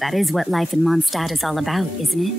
That is what life in Mondstadt is all about, isn't it?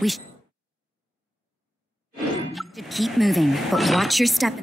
We should keep moving, but watch your step.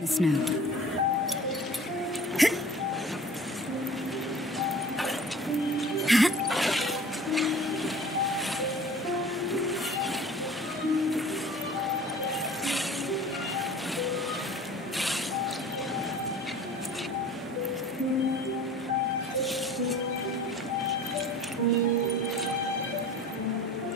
The snow.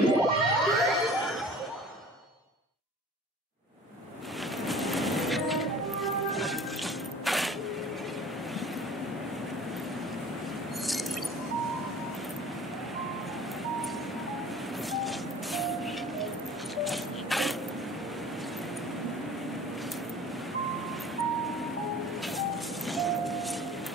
Yeah!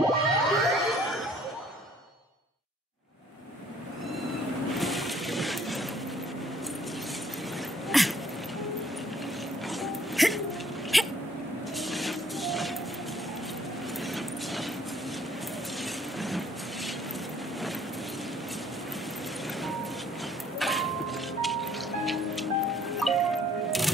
you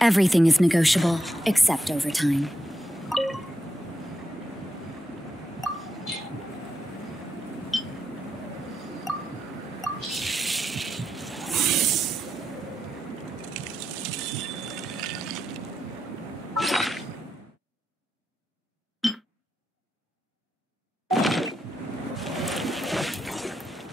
Everything is negotiable, except overtime.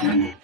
You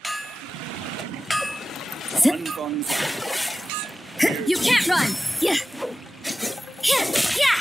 can't run! Yeah! Yeah! Yeah!